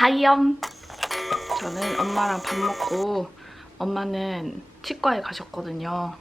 하이엄. 저는 엄마랑 밥 먹고 엄마는 치과에 가셨거든요.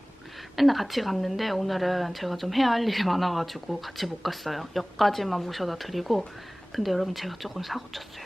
맨날 같이 갔는데 오늘은 제가 좀 해야 할 일이 많아가지고 같이 못 갔어요. 역까지만 모셔다 드리고 근데 여러분 제가 조금 사고 쳤어요.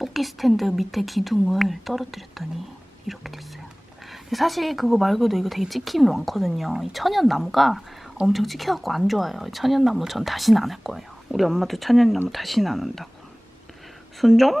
뽑기 스탠드 밑에 기둥을 떨어뜨렸더니 이렇게 됐어요. 사실 그거 말고도 이거 되게 찍힘이 많거든요. 이 천연나무가 엄청 찍혀갖고 안 좋아요. 이 천연나무 전 다시는 안 할 거예요 우리 엄마도 천연나무 다시는 안 한다고 순종?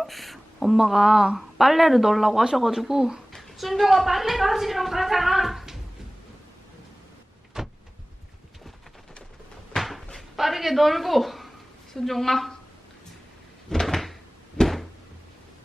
엄마가 빨래를 넣으려고 하셔가지고 순종아 빨래가 하시러 가자 빠르게 널고 순종아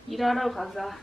일하러 가자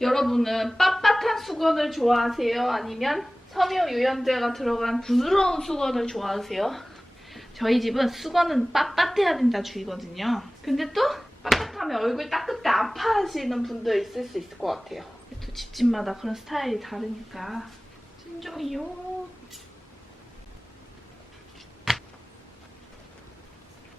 여러분은 빳빳한 수건을 좋아하세요? 아니면 섬유 유연제가 들어간 부드러운 수건을 좋아하세요? 저희 집은 수건은 빳빳해야 된다 주의거든요. 근데 또 빳빳하면 얼굴 때 아파하시는 분들 있을 수 있을 것 같아요. 또 집집마다 그런 스타일이 다르니까. 진정이요.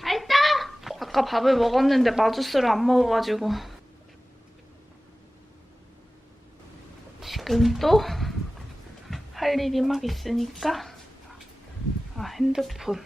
살다! 아까 밥을 먹었는데 마주스를 안 먹어가지고 지금 또 할 일이 막 있으니까 아 핸드폰.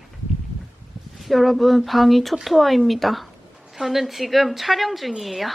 여러분 방이 초토화입니다. 저는 지금 촬영 중이에요.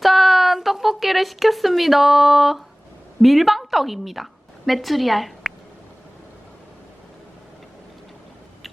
짠! 떡볶이를 시켰습니다. 밀방떡입니다. 메추리알.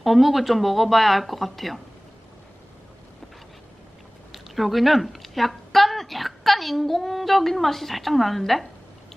어묵을 좀 먹어봐야 알 것 같아요. 여기는 약간 약간 인공적인 맛이 살짝 나는데?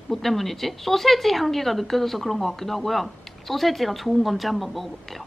뭐 때문이지? 소세지 향기가 느껴져서 그런 것 같기도 하고요. 소세지가 좋은 건지 한번 먹어볼게요.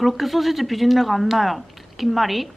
그렇게 소세지 비린내가 안 나요. 김말이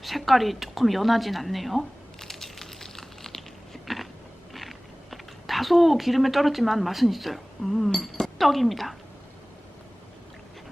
색깔이 조금 연하진 않네요. 다소 기름에 떨었지만 맛은 있어요. 음, 떡입니다.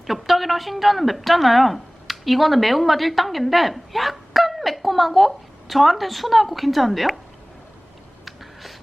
엽떡이랑 신전은 맵잖아요. 이거는 매운맛 1단계인데 약간 매콤하고 저한테 순하고 괜찮은데요?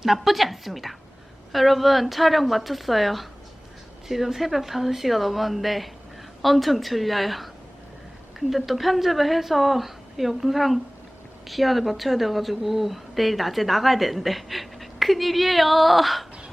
나쁘지 않습니다. 여러분 촬영 마쳤어요. 지금 새벽 5시가 넘었는데 엄청 졸려요. 근데 또 편집을 해서 영상 기한을 맞춰야 돼가지고 내일 낮에 나가야 되는데 큰일이에요.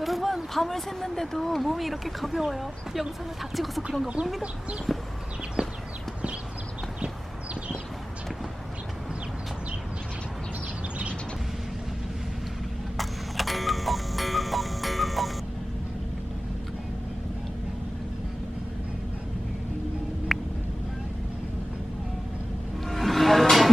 여러분 밤을 샜는데도 몸이 이렇게 가벼워요. 영상을 다 찍어서 그런가 봅니다.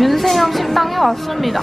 윤세영 식당에 왔습니다.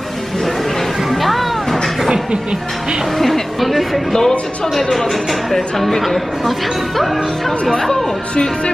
야! 너 추천해줘가지고 그때 장미도 아 샀어? 산 거야? 어, G7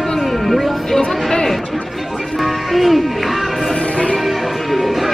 몰랐어 이거 샀대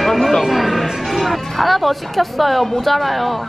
맛있다 하나 더 시켰어요. 모자라요.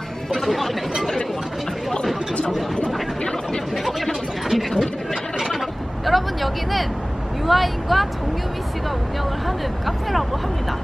여러분 여기는 유아인과 정유미 씨가 운영을 하는 카페라고 합니다.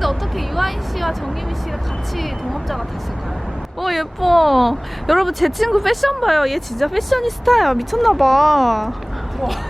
근데 어떻게 유아인 씨와 정유미 씨가 같이 동업자가 됐을까요? 어 예뻐. 여러분 제 친구 패션 봐요. 얘 진짜 패셔니스타야. 미쳤나봐.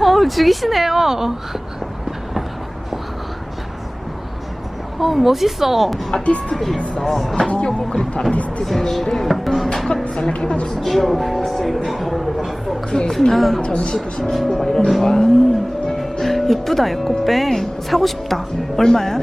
어 죽이시네요. 어 멋있어. 아티스트들이 있어 피규어 콘크리트 아티스트들을 컷 연락해가지고 그렇구나. 그 전시도 시키고 막 이러는 거야 음, 예쁘다 에코백 사고 싶다. 얼마야?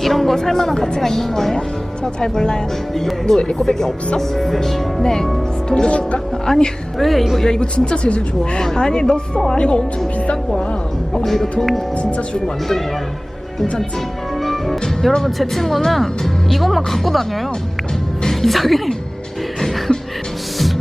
이런 거 살만한 가치가 있는 거예요? 저 잘 몰라요. 너 에코백이 없어? 네돈 이거 줄까? 아니. 왜? 이거 야 이거 진짜 재질 좋아. 아니 이거, 넣었어. 아니. 이거 엄청 비싼 거야. 어, 이거 돈 진짜 주고 만든 거야. 괜찮지? 여러분 제 친구는 이것만 갖고 다녀요. 이상해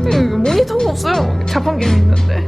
이거 모니터가 없어요. 자판 게임 있는데.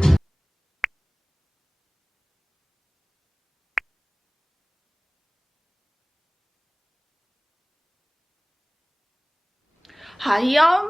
하이엄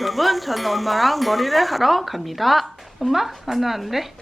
여러분 저는 엄마랑 머리를 하러 갑니다. 엄마? 안 하는데?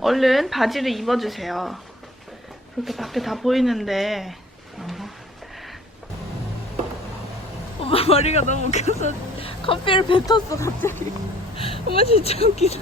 얼른 바지를 입어주세요. 그렇게 밖에 다 보이는데. 엄마 머리가 너무 웃겨서 커피를 뱉었어 갑자기. 엄마 진짜 웃기다.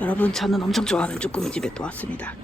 여러분 저는 엄청 좋아하는 쭈꾸미 집에 또 왔습니다.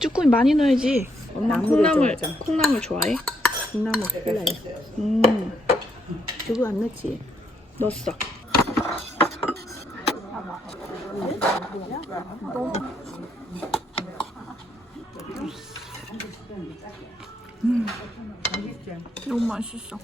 쭈꾸미 많이 넣어야지. 엄마 콩나물 콩나물 좋아해? 콩나물 네. 좋아해. 음. 두부 안 넣지? 넣었어. 너무 음, 너무 맛있어.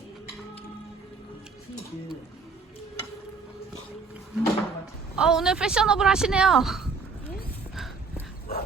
아 오늘 패셔너블 하시네요.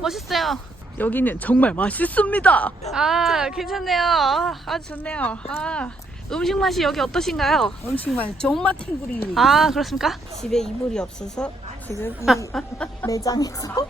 멋있어요. 여기는 정말 맛있습니다. 아 괜찮네요. 아, 아주 좋네요. 아 음식 맛이 여기 어떠신가요? 음식만 좋은 맛 탱구리. 아 그렇습니까? 집에 이불이 없어서 지금 이 매장에서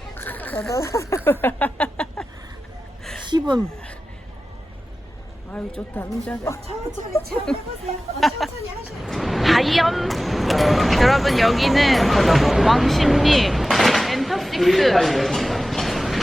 씹음. 아유 좋다. 진짜. 다이엄 여러분 여기는 왕십리 엔터식스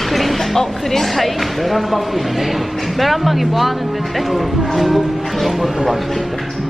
그린 어 그린카이 메란박도 있네. 메란방이 뭐 하는 데인데? 그런 것도 맛있겠다.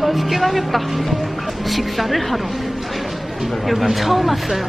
맛있긴 하겠다 식사를 하러 여긴 처음 왔어요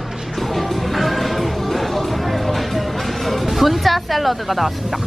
분짜 샐러드가 나왔습니다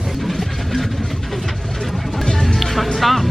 맛있다.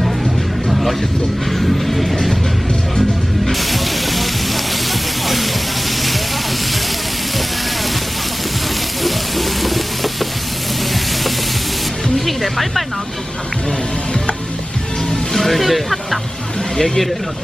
맛있어. 음식이 되게 빨리빨리 나왔어. 그럴 새우 때 탔다. 얘기를 해놨어.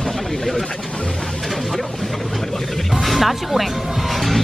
나시고랭.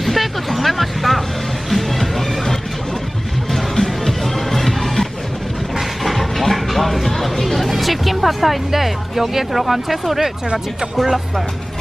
스테이크 정말 맛있다 치킨 파타인데 여기에 들어간 채소를 제가 직접 골랐어요